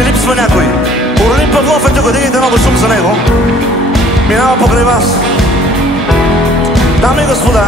ми липсва някой. Орлин Павлов е тук, дигайте много шум за него. Минава покрай вас. Дами и господа,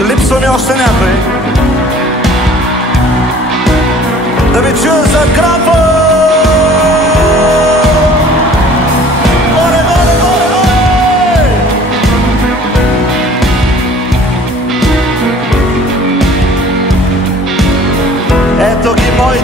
липсва ми още някой. Да ви чуя за графа!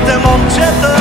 милите момчета!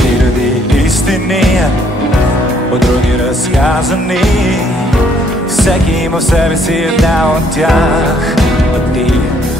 Хиляди истини от други разказани. Всеки има в себе си една от тях. А ти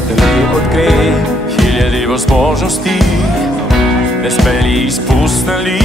дали откри хиляди възможности не сме ли изпуснали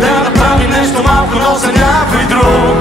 да направим нещо малко, но за някой друг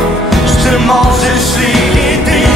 ще можеш ли ти?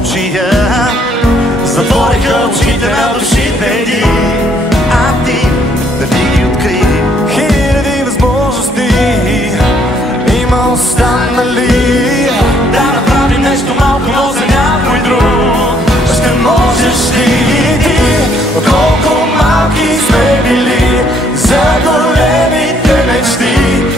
Божия Затвориха очите на душите ни.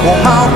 我怕。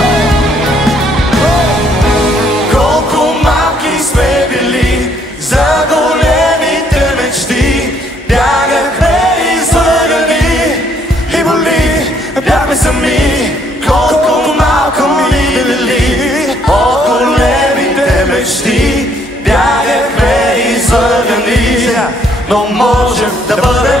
но можем да бъдем.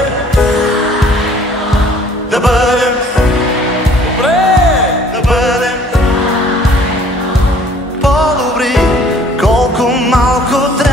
Да бъдем. Добре! Да бъдем. По-добри колко малко те.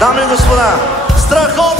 Дами и господа, страхотни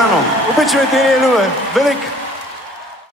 ráno. Upečujete je, Velik